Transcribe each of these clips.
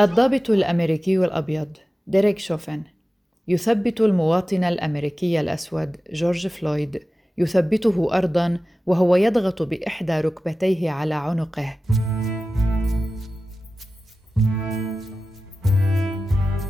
الضابط الأمريكي الأبيض ديريك شوفن يثبت المواطن الأمريكي الأسود جورج فلويد يثبته أرضا وهو يضغط بإحدى ركبتيه على عنقه.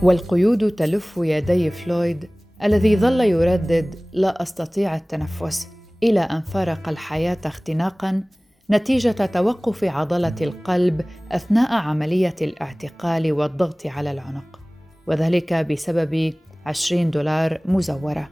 والقيود تلف يدي فلويد الذي ظل يردد لا أستطيع التنفس. إلى أن فارق الحياة اختناقا نتيجة توقف عضلة القلب أثناء عملية الاعتقال والضغط على العنق وذلك بسبب 20 دولار مزورة.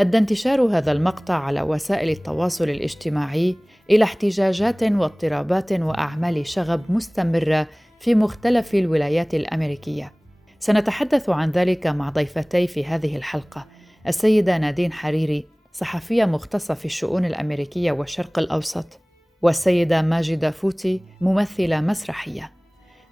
أدى انتشار هذا المقطع على وسائل التواصل الاجتماعي إلى احتجاجات واضطرابات وأعمال شغب مستمرة في مختلف الولايات الأمريكية. سنتحدث عن ذلك مع ضيفتي في هذه الحلقة السيدة نادين حريري صحفية مختصة في الشؤون الأمريكية والشرق الأوسط. والسيدة ماجده فوتي ممثلة مسرحية.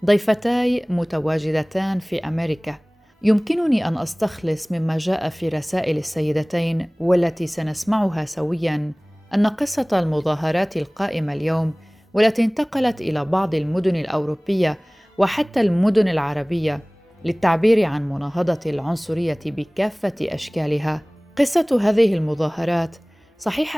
ضيفتاي متواجدتان في أمريكا. يمكنني أن أستخلص مما جاء في رسائل السيدتين والتي سنسمعها سويا أن قصة المظاهرات القائمة اليوم والتي انتقلت إلى بعض المدن الأوروبية وحتى المدن العربية للتعبير عن مناهضة العنصرية بكافة أشكالها. قصة هذه المظاهرات صحيح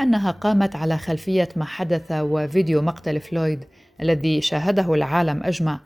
أنها قامت على خلفية ما حدث وفيديو مقتل فلويد الذي شاهده العالم أجمع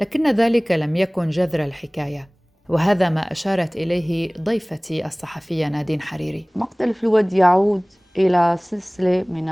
لكن ذلك لم يكن جذر الحكاية وهذا ما أشارت إليه ضيفتي الصحفية نادين حريري. مقتل فلويد يعود إلى سلسلة من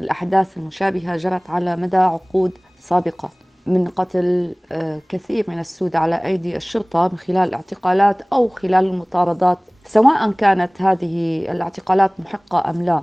الأحداث المشابهة جرت على مدى عقود سابقة من قتل آه، كثير من السود على أيدي الشرطة من خلال اعتقالات أو خلال المطاردات سواء كانت هذه الاعتقالات محقة أم لا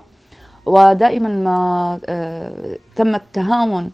ودائما ما آه، تم التهاون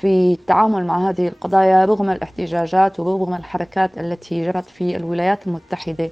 في التعامل مع هذه القضايا رغم الاحتجاجات ورغم الحركات التي جرت في الولايات المتحدة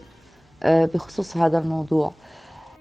آه، بخصوص هذا الموضوع.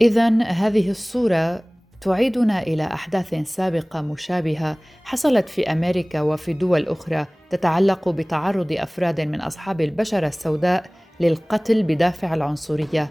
اذا هذه الصورة تعيدنا إلى أحداث سابقة مشابهة حصلت في أمريكا وفي دول أخرى تتعلق بتعرض أفراد من أصحاب البشرة السوداء للقتل بدافع العنصرية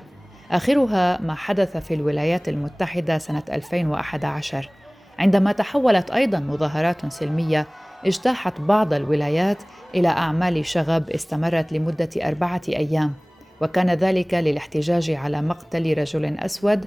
آخرها ما حدث في الولايات المتحدة سنة 2011 عندما تحولت أيضا مظاهرات سلمية اجتاحت بعض الولايات إلى أعمال شغب استمرت لمدة أربعة أيام. وكان ذلك للاحتجاج على مقتل رجل أسود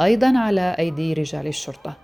أيضا على أيدي رجال الشرطة.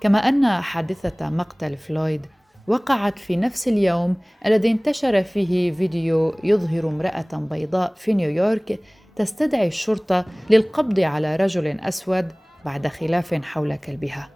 كما أن حادثة مقتل فلويد وقعت في نفس اليوم الذي انتشر فيه فيديو يظهر امرأة بيضاء في نيويورك تستدعي الشرطة للقبض على رجل أسود بعد خلاف حول كلبها.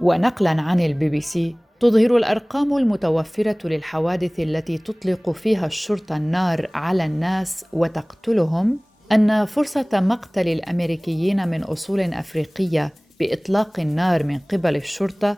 ونقلا عن البي بي سي تظهر الأرقام المتوفرة للحوادث التي تطلق فيها الشرطة النار على الناس وتقتلهم أن فرصة مقتل الأمريكيين من أصول أفريقية بإطلاق النار من قبل الشرطة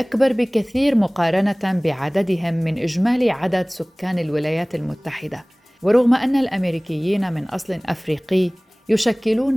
أكبر بكثير مقارنة بعددهم من إجمالي عدد سكان الولايات المتحدة. ورغم أن الأمريكيين من أصل أفريقي يشكلون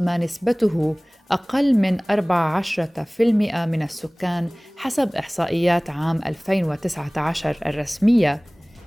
ما نسبته أقل من 14% من السكان حسب إحصائيات عام 2019 الرسمية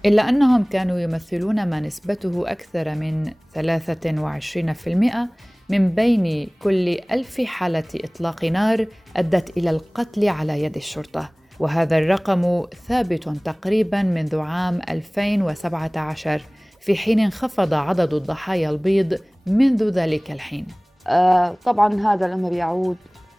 إلا أنهم كانوا يمثلون ما نسبته أكثر من 23% من بين كل ألف حالة إطلاق نار أدت إلى القتل على يد الشرطة. وهذا الرقم ثابت تقريبا منذ عام 2017 في حين انخفض عدد الضحايا البيض منذ ذلك الحين. آه، طبعا هذا الأمر يعود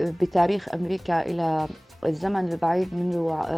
بتاريخ أمريكا إلى الزمن البعيد منذ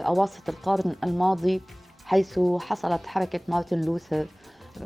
أواسط القرن الماضي حيث حصلت حركة مارتن لوثر.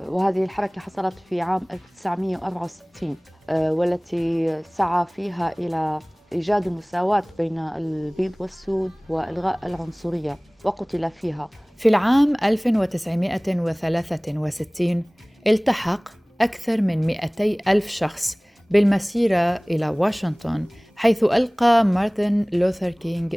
وهذه الحركة حصلت في عام 1964 آه، والتي سعى فيها إلى إيجاد المساواة بين البيض والسود وإلغاء العنصرية وقتل فيها. في العام 1963 التحق أكثر من 200 ألف شخص بالمسيرة إلى واشنطن حيث ألقى مارتن لوثر كينغ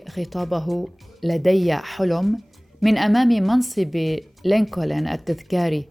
خطابه لدي حلم من أمام نصب لينكولن التذكاري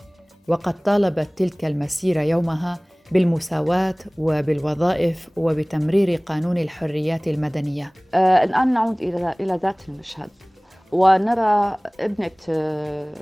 وقد طالبت تلك المسيرة يومها بالمساواة وبالوظائف وبتمرير قانون الحريات المدنية. آه الآن نعود إلى إلى ذات المشهد ونرى ابنة آه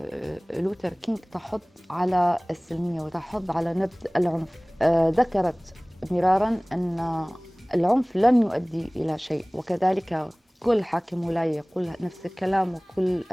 لوثر كينغ تحض على السلمية وتحض على نبذ العنف. آه ذكرت مرارا أن العنف لن يؤدي إلى شيء وكذلك كل حاكم ولاية يقول نفس الكلام وكل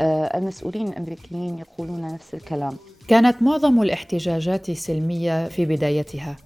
آه، المسؤولين الأمريكيين يقولون نفس الكلام كانت معظم الاحتجاجات سلمية في بدايتها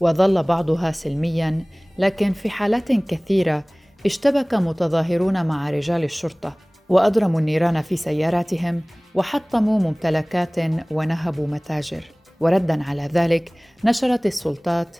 وظل بعضها سلميا لكن في حالات كثيرة اشتبك متظاهرون مع رجال الشرطة وأضرموا النيران في سياراتهم وحطموا ممتلكات ونهبوا متاجر. وردا على ذلك نشرت السلطات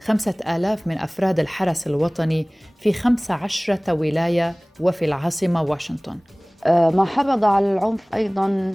خمسة آلاف من أفراد الحرس الوطني في خمس عشرة ولاية وفي العاصمة واشنطن. آه، ما حرض على العنف أيضا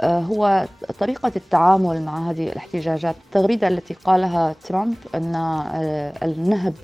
آه، هو طريقة التعامل مع هذه الاحتجاجات. التغريدة التي قالها ترامب أن آه، النهب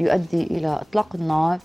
يؤدي إلى إطلاق النار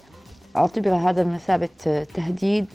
أعتبر هذا بمثابة تهديد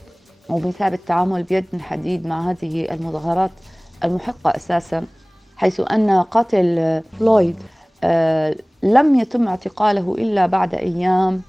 وبمثابة التعامل بيد من حديد مع هذه المظاهرات المحقة أساسا حيث أن قاتل فلويد لم يتم اعتقاله إلا بعد أيام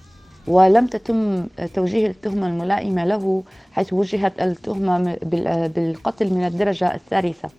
ولم تتم توجيه التهمة الملائمة له حيث وجهت التهمة بالقتل من الدرجة الثالثة.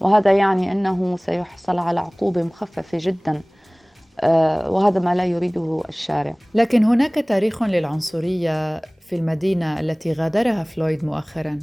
وهذا يعني أنه سيحصل على عقوبة مخففة جدا. آه، وهذا ما لا يريده الشارع. لكن هناك تاريخ للعنصرية في المدينة التي غادرها فلويد مؤخراً.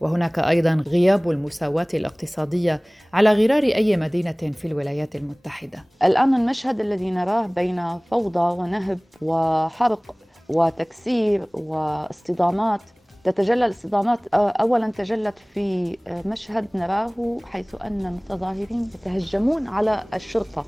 وهناك أيضا غياب المساواة الاقتصادية على غرار أي مدينة في الولايات المتحدة. الآن المشهد الذي نراه بين فوضى ونهب وحرق وتكسير واصطدامات تتجلى الاصطدامات اولا تجلت في مشهد نراه حيث أن المتظاهرين يتهجمون على الشرطة.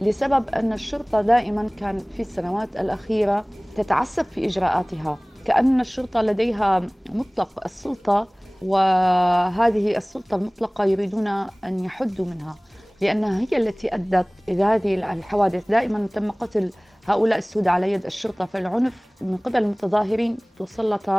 لسبب أن الشرطة دائما كان في السنوات الأخيرة تتعسف في إجراءاتها. كأن الشرطة لديها مطلق السلطة وهذه السلطة المطلقة يريدون أن يحدوا منها لأنها هي التي أدت إلى هذه الحوادث. دائما تم قتل هؤلاء السود على يد الشرطة فالعنف من قبل المتظاهرين تسلط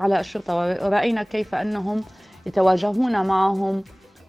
على الشرطة. ورأينا كيف أنهم يتواجهون معهم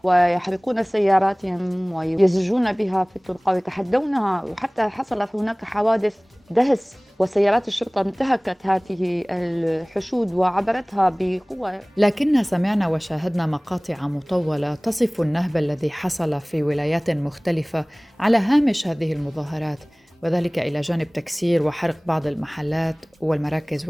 ويحرقون سياراتهم ويزجون بها في الطرق ويتحدونها. وحتى حصلت هناك حوادث دهس وسيارات الشرطة انتهكت هذه الحشود وعبرتها بقوة. لكن سمعنا وشاهدنا مقاطع مطولة تصف النهب الذي حصل في ولايات مختلفة على هامش هذه المظاهرات وذلك إلى جانب تكسير وحرق بعض المحلات والمراكز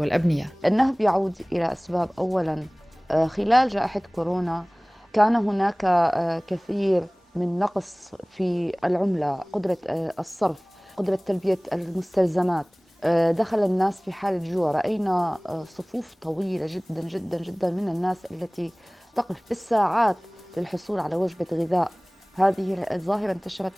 والأبنية. النهب يعود إلى أسباب أولا آه، خلال جائحة كورونا كان هناك آه، كثير من نقص في العملة قدرة آه، الصرف قدرة تلبية المستلزمات. آه، دخل الناس في حالة جوع رأينا صفوف طويلة جدا جدا جدا من الناس التي تقف بالساعات للحصول على وجبة غذاء. هذه الظاهرة انتشرت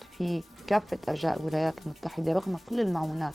في كافة أرجاء الولايات المتحدة رغم كل المعونات.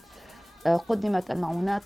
قدمت المعونات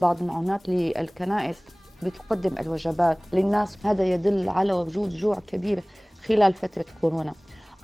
بعض المعونات للكنائس. بتقدم الوجبات للناس. هذا يدل على وجود جوع كبير خلال فترة كورونا.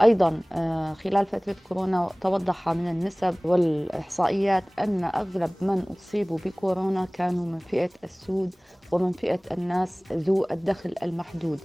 أيضا آه، خلال فترة كورونا توضح من النسب والإحصائيات أن أغلب من أصيبوا بكورونا كانوا من فئة السود ومن فئة الناس ذو الدخل المحدود.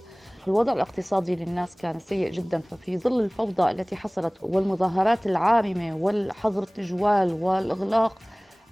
الوضع الاقتصادي للناس كان سيء جدا ففي ظل الفوضى التي حصلت والمظاهرات العارمة والحظر التجوال والإغلاق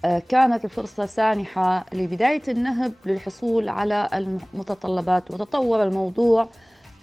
كانت الفرصة سانحة لبداية النهب للحصول على المتطلبات. وتطور الموضوع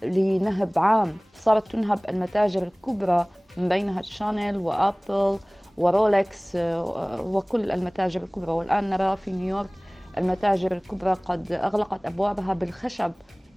لنهب عام. صارت تنهب المتاجر الكبرى من بينها شانيل وابل ورولكس آه، وكل المتاجر الكبرى. والآن نرى في نيويورك المتاجر الكبرى قد أغلقت أبوابها بالخشب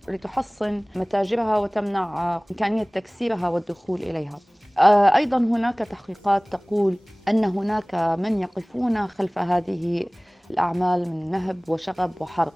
لتحصن متاجرها وتمنع آه، إمكانية تكسيرها والدخول إليها. آه، أيضا هناك تحقيقات تقول أن هناك من يقفون خلف هذه الأعمال من نهب وشغب وحرق.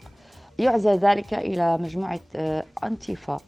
يعزى ذلك إلى مجموعة آه، أنتيفا.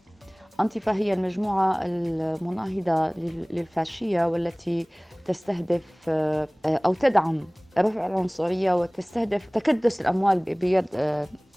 أنتيفا هي المجموعة المناهضة للفاشية والتي تستهدف آه، أو تدعم رفع العنصرية وتستهدف تكدس الأموال بيد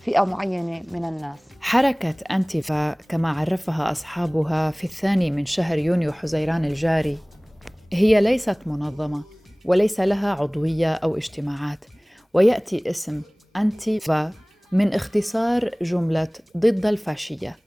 فئة معينة من الناس. حركة أنتيفا كما عرفها أصحابها في الثاني من شهر يونيو حزيران الجاري. هي ليست منظمة وليس لها عضوية أو اجتماعات ويأتي اسم أنتيفا من اختصار جملة ضد الفاشية.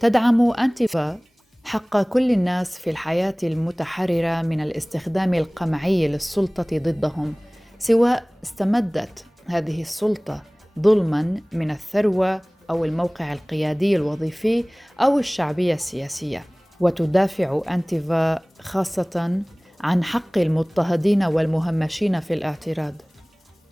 تدعم أنتيفا حق كل الناس في الحياة المتحررة من الاستخدام القمعي للسلطة ضدهم سواء استمدت هذه السلطة ظلما من الثروة أو الموقع القيادي الوظيفي أو الشعبية السياسية. وتدافع أنتيفا خاصة عن حق المضطهدين والمهمشين في الاعتراض.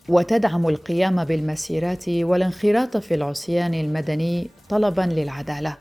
وتدعم القيام بالمسيرات والانخراط في العصيان المدني طلبا للعدالة.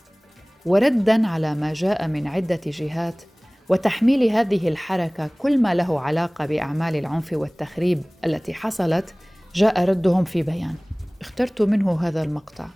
وردا على ما جاء من عدة جهات وتحميل هذه الحركة كل ما له علاقة بأعمال العنف والتخريب التي حصلت جاء ردهم في بيان. اخترت منه هذا المقطع.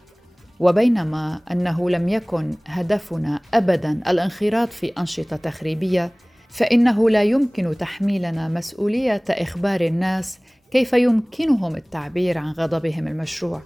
وبينما أنه لم يكن هدفنا ابدا الانخراط في أنشطة تخريبية فإنه لا يمكن تحميلنا مسؤولية إخبار الناس كيف يمكنهم التعبير عن غضبهم المشروع.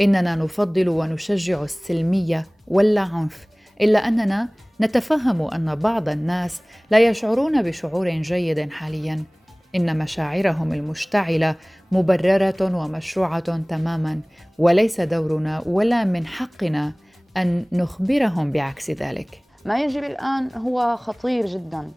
إننا نفضل ونشجع السلمية ولا عنف إلا أننا نتفهم أن بعض الناس لا يشعرون بشعور جيد حاليا. إن مشاعرهم المشتعلة مبررة ومشروعة تماما وليس دورنا ولا من حقنا أن نخبرهم بعكس ذلك. ما يجري الآن هو خطير جدا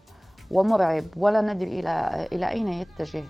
ومرعب ولا ندري إلى إلى أين يتجه.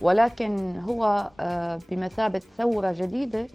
ولكن هو آه، بمثابة ثورة جديدة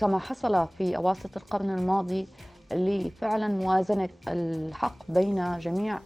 كما حصل في أواسط القرن الماضي لفعلا موازنة الحق بين جميع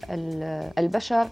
البشر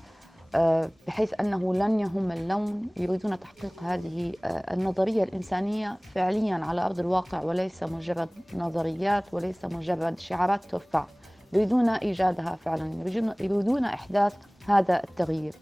بحيث أنه لن يهم اللون يريدون تحقيق هذه آه، النظرية الإنسانية فعليا على أرض الواقع وليس مجرد نظريات وليس مجرد شعارات ترفع. يريدون إيجادها فعلا يريدون إحداث هذا التغيير.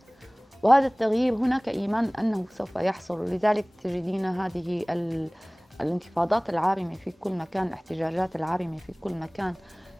وهذا التغيير هناك إيمان أنه سوف يحصل. لذلك تجدين هذه الانتفاضات العارمة في كل مكان الاحتجاجات العارمة في كل مكان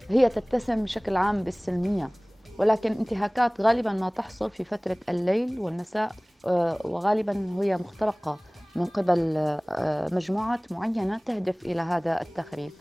هي تتسم بشكل عام بالسلمية. ولكن انتهاكات غالبا ما تحصل في فترة الليل والمساء آه، وغالبا هي مخترقة من قبل آه، مجموعات معينة تهدف إلى هذا التخريب.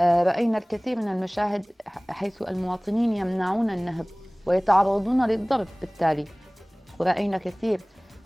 آه، رأينا الكثير من المشاهد حيث المواطنين يمنعون النهب ويتعرضون للضرب بالتالي. ورأينا كثير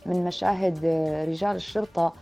من مشاهد رجال الشرطة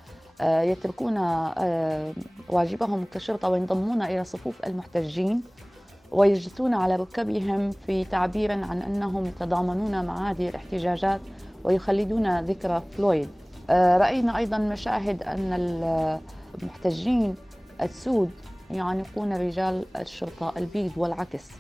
يتركون واجبهم كشرطة وينضمون إلى صفوف المحتجين. ويجلسون على ركبهم في تعبير عن أنهم يتضامنون مع هذه الاحتجاجات ويخلدون ذكرى فلويد. آه، رأينا أيضا مشاهد أن المحتجين السود يعانقون رجال الشرطة البيض والعكس.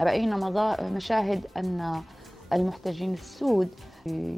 رأينا مشاهد أن المحتجين السود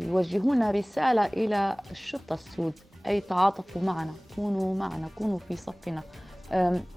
يوجهون رسالة إلى الشرطة السود أي تعاطفوا معنا، كونوا معنا، كونوا في صفنا،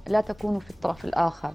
لا تكونوا في الطرف الآخر.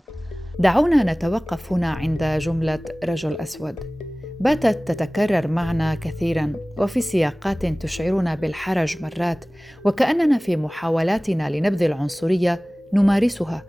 دعونا نتوقف هنا عند جملة رجل أسود. باتت تتكرر معنا كثيرا وفي سياقات تشعرنا بالحرج مرات وكأننا في محاولاتنا لنبذ العنصرية نمارسها.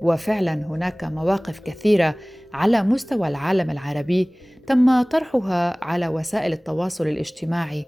وفعلا هناك مواقف كثيرة على مستوى العالم العربي تم طرحها على وسائل التواصل الاجتماعي.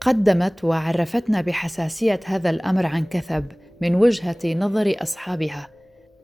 قدمت وعرفتنا بحساسية هذا الأمر عن كثب من وجهة نظر أصحابها.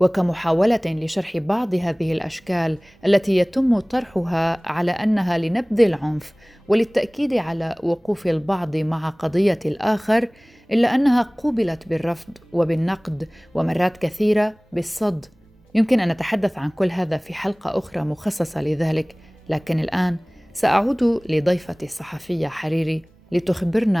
وكمحاولة لشرح بعض هذه الأشكال التي يتم طرحها على أنها لنبذ العنف وللتأكيد على وقوف البعض مع قضية الآخر إلا أنها قوبلت بالرفض وبالنقد ومرات كثيرة بالصد. يمكن أن نتحدث عن كل هذا في حلقة أخرى مخصصة لذلك لكن الآن سأعود لضيفتي الصحفية حريري لتخبرنا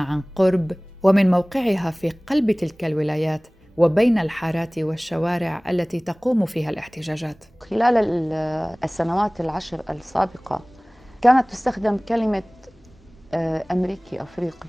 عن قرب ومن موقعها في قلب تلك الولايات وبين الحارات والشوارع التي تقوم فيها الاحتجاجات. خلال السنوات العشر السابقة كانت تستخدم كلمة آه، أمريكي أفريقي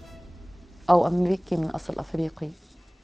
أو أمريكي من أصل أفريقي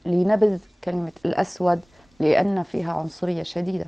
لنبذ كلمة الأسود لأن فيها عنصرية شديدة.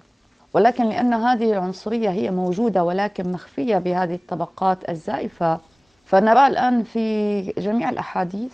ولكن لأن هذه العنصرية هي موجودة ولكن مخفية بهذه الطبقات الزائفة فنرى الآن في جميع الأحاديث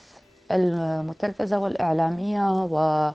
المتلفزة والإعلامية و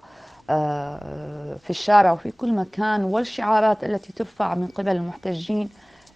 في الشارع وفي كل مكان والشعارات التي ترفع من قبل المحتجين.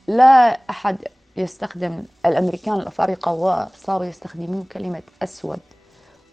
لا أحد يستخدم الأمريكان الأفارقة وصاروا يستخدمون كلمة أسود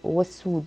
والسود.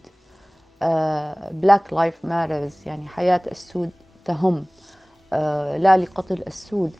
Black Life Matters يعني حياة السود تهم. آه، لا لقتل السود.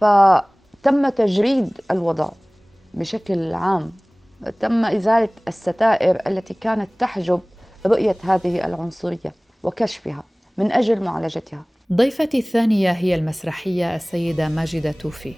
فتم تجريد الوضع بشكل عام. تم إزالة الستائر التي كانت تحجب رؤية هذه العنصرية. وكشفها من أجل معالجتها. ضيفتي الثانية هي المسرحية السيدة ماجدة توفي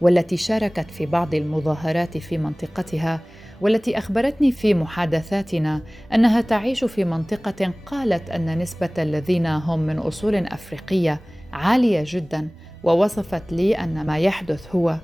والتي شاركت في بعض المظاهرات في منطقتها والتي أخبرتني في محادثاتنا أنها تعيش في منطقة قالت أن نسبة الذين هم من أصول أفريقية عالية جدا ووصفت لي أن ما يحدث هو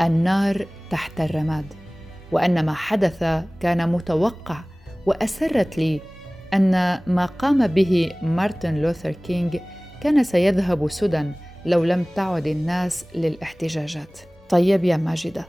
النار تحت الرماد وأن ما حدث كان متوقع وأسرت لي أن ما قام به مارتن لوثر كينغ كان سيذهب سدى لو لم تعد الناس للاحتجاجات. طيب يا ماجدة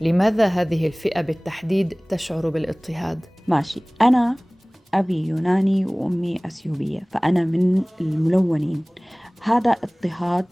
لماذا هذه الفئة بالتحديد تشعر بالاضطهاد؟ ماشي. أنا أبي يوناني وأمي أثيوبية فأنا من الملونين. هذا اضطهاد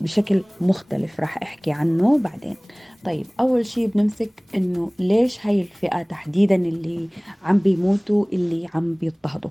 بشكل مختلف راح أحكي عنه بعدين. طيب أول شيء بنمسك إنه ليش هاي الفئة تحديدا اللي عم بيموتوا اللي عم بيضطهدوا؟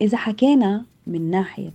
إذا حكينا من ناحية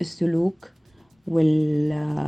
السلوك والبيئة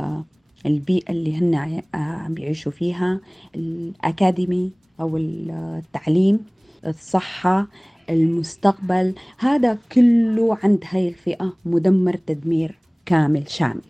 اللي هن عم بيعيشوا فيها الأكاديمي أو التعليم الصحة المستقبل هذا كله عند هاي الفئة مدمر تدمير كامل شامل.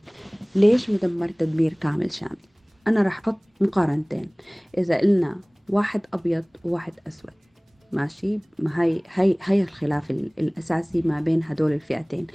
ليش مدمر تدمير كامل شامل أنا رح أحط مقارنتين. إذا قلنا واحد أبيض وواحد أسود ماشي؟ ما هي هي هي الخلاف الأساسي ما بين هدول الفئتين.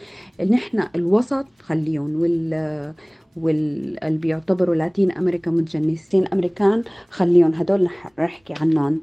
نحن الوسط خليهم وال واللي بيعتبروا لاتين أمريكا متجنسين أمريكان خليهم هدول رح نحكي عنهم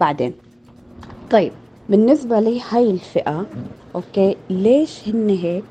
بعدين. طيب بالنسبة لي هاي الفئة أوكي ليش هن هيك؟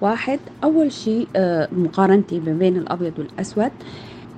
واحد. أول شيء آه مقارنتي ما بين الأبيض والأسود.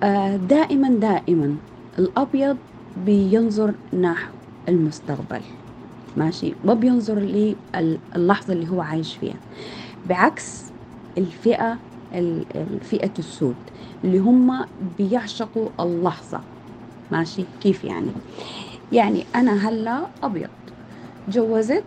آه دائما دائما الأبيض بينظر نحو المستقبل. ماشي؟ ما بينظر للحظة اللي هو عايش فيها. بعكس الفئة الفئة السود اللي هم بيعشقوا اللحظة. ماشي؟ كيف يعني؟ يعني أنا هلأ أبيض. جوزت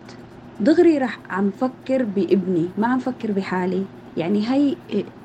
دغري رح عم فكر بابني ما عم فكر بحالي. يعني هي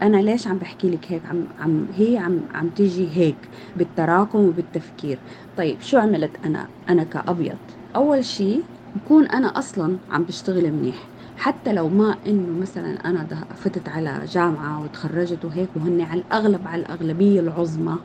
أنا ليش عم بحكي لك هيك؟ عم عم هي عم عم تيجي هيك بالتراكم وبالتفكير. طيب شو عملت أنا؟ أنا كأبيض. أول شيء بكون أنا أصلا عم بشتغل منيح. حتى لو ما إنه مثلا أنا فتت على جامعة وتخرجت وهيك وهن على الأغلب على الأغلبية العظمى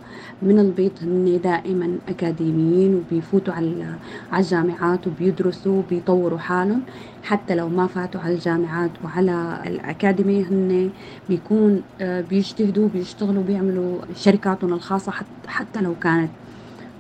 من البيت هن دائما أكاديميين وبيفوتوا على الجامعات وبيدرسوا وبيطوروا حالهم. حتى لو ما فاتوا على الجامعات وعلى الأكاديمية هن بيكون آه، بيجتهدوا بيشتغلوا بيعملوا شركاتهم الخاصة حتى لو كانت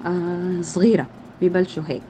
آه، صغيرة ببلشوا هيك.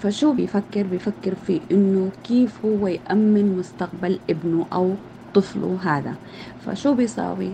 فشو بيفكر؟ بيفكر في إنه كيف هو يأمن مستقبل ابنه أو طفله هذا. فشو بيساوي؟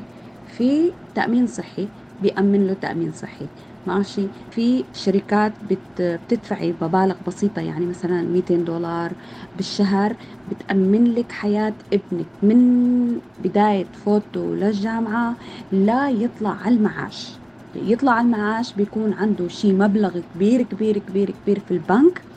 في تأمين صحي بيأمن له تأمين صحي. ماشي؟ في شركات بت بتدفعي مبالغ بسيطة يعني مثلا 200 دولار بالشهر بتأمن لك حياة ابنك. من بداية فوته للجامعة لا يطلع على المعاش. يطلع على المعاش بيكون عنده شي مبلغ كبير كبير كبير كبير في البنك.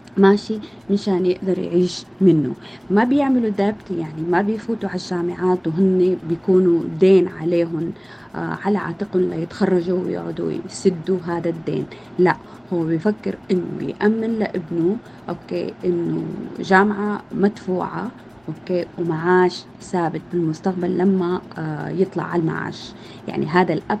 ماشي مشان يقدر يعيش منه. ما بيعملوا debt يعني ما بيفوتوا على الجامعات وهن بيكونوا دين عليهم آه على عاتقهم ليتخرجوا ويقعدوا يسدوا هذا الدين. لا هو بيفكر إنه بيأمن لابنه okay إنه جامعة مدفوعة okay ومعاش ثابت بالمستقبل لما آه يطلع على المعاش. يعني هذا الأب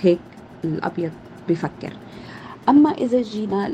هيك الأبيض بفكر. أما إذا جينا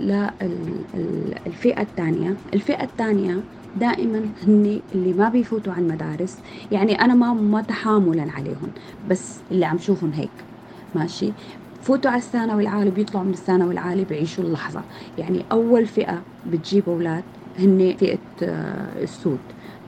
للفئة الثانية الفئة الثانية دائما هن اللي ما بيفوتوا على المدارس يعني أنا ما ما تحاملا عليهم بس اللي عم شوفهم هيك ماشي؟ فوتوا على الثانوي العالي بيطلعوا من الثانوي العالي بيعيشوا اللحظة. يعني أول فئة بتجيب أولاد هن فئة آه، السود.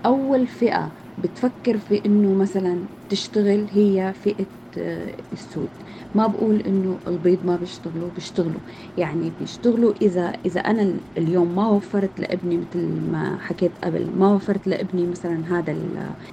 أول فئة بتفكر في إنه مثلا تشتغل هي فئة آه، السود ما بقول إنه البيض ما بيشتغلوا بيشتغلوا. يعني بيشتغلوا إذا إذا أنا اليوم ما وفرت لابني مثل ما حكيت قبل ما وفرت لابني مثلا هذا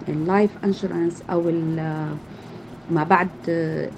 ال life insurance أو ما بعد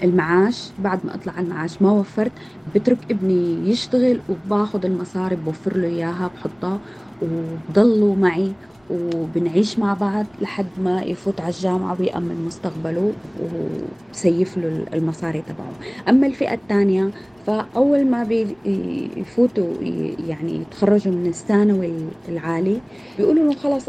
المعاش بعد ما أطلع على المعاش ما وفرت بترك ابني يشتغل وباخذ المصاري بوفر له إياها بحطها وبضلوا معي وبنعيش مع بعض لحد ما يفوت على الجامعة ويأمن مستقبله وسيف له المصاري تبعه. أما الفئة الثانية فأول ما بيفوتوا يعني يتخرجوا من الثانوي العالي بيقولوا لهم خلاص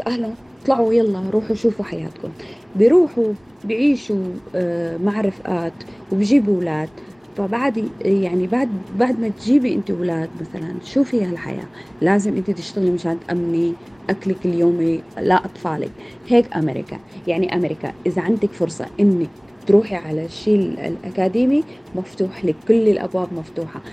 أهلا اطلعوا يلا روحوا شوفوا حياتكم. بيروحوا بيعيشوا آه، مع رفقات وبيجيبوا أولاد. فبعد يعني بعد بعد ما تجيبي انت أولاد مثلا شو فيها الحياة لازم انت تشتغلي مشان تأمني أكلك اليومي لاطفالك هيك أمريكا. يعني أمريكا إذا عندك فرصة إنك تروحي على الشيء الأكاديمي مفتوح لك كل الأبواب مفتوحة.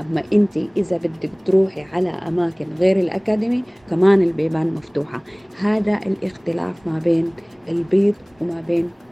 أما أنت إذا بدك تروحي على أماكن غير الأكاديمي كمان البيبان مفتوحة. هذا الإختلاف ما بين البيض وما بين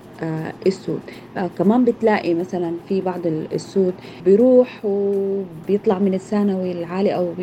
السود. آه، كمان بتلاقي مثلا في بعض السود بيروح وبيطلع من الثانوي العالي أو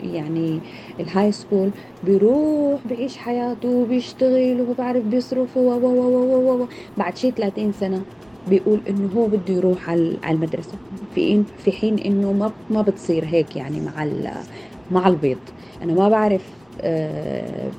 يعني ال high school بيروح بعيش حياته وبيشتغل وبعرف بيصرف و و و و بعد شي 30 سنة بيقول إنه هو بده يروح على المدرسة. في في حين إنه ما ما بتصير هيك يعني مع مع البيض. أنا ما بعرف آه،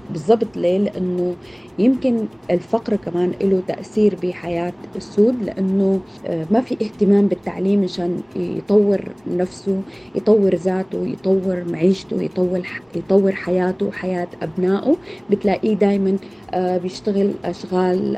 بالضبط ليه لأنه يمكن الفقر كمان له تأثير بحياة السود لأنه آه، ما في اهتمام بالتعليم مشان يطور نفسه يطور ذاته يطور معيشته يطور يطور حياته وحياه أبنائه. بتلاقيه دائما آه، بيشتغل أشغال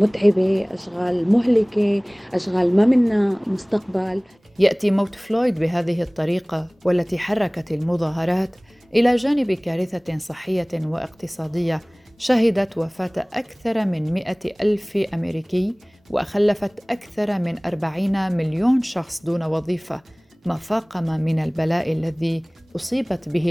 متعبة أشغال مهلكة أشغال ما منها مستقبل. يأتي موت فلويد بهذه الطريقة والتي حركت المظاهرات إلى جانب كارثة صحية واقتصادية شهدت وفاة أكثر من مئة ألف أمريكي وأخلفت أكثر من أربعين مليون شخص دون وظيفة ما فاقم من البلاء الذي أصيبت به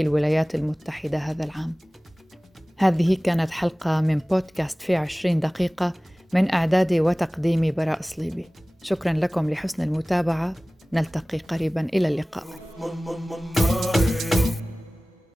الولايات المتحدة هذا العام. هذه كانت حلقة من بودكاست في عشرين دقيقة من إعداد وتقديم براء صليبي شكرا لكم لحسن المتابعة. نلتقي قريبا إلى اللقاء.